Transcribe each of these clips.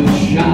the shine.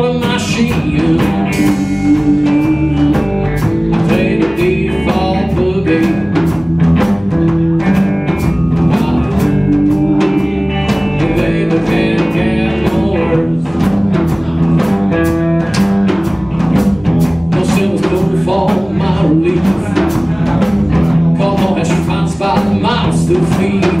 to feed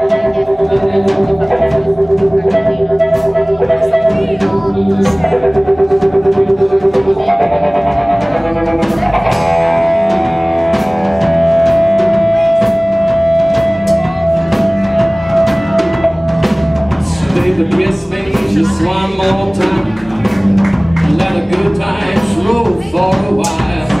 baby, kiss me just one more time. Let a good time roll for a while.